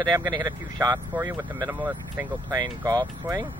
today I'm going to hit a few shots for you with the minimalist single plane golf swing.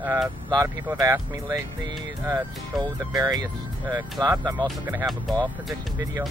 Uh, a lot of people have asked me lately uh, to show the various uh, clubs. I'm also going to have a ball position video,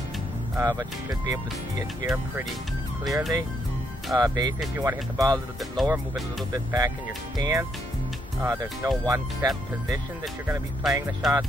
uh, but you should be able to see it here pretty clearly. Uh, basically, if you want to hit the ball a little bit lower, move it a little bit back in your stance. Uh, there's no one set position that you're going to be playing the shot.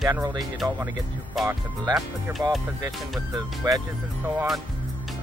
Generally, you don't want to get too far to the left with your ball position with the wedges and so on.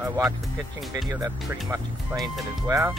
Uh, watch the pitching video, that pretty much explains it as well.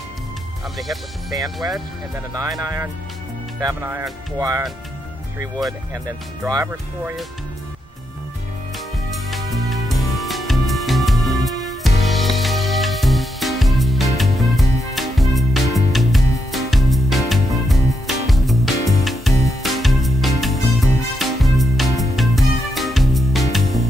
I'm going to hit with the sand wedge and then a 9 iron, 7 iron, 4 iron, 3 wood, and then some drivers for you.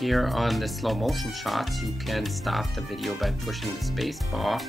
Here on the slow motion shots, you can stop the video by pushing the space bar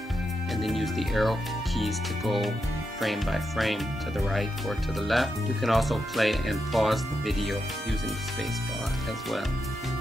and then use the arrow keys to go frame by frame to the right or to the left. You can also play and pause the video using the space bar as well.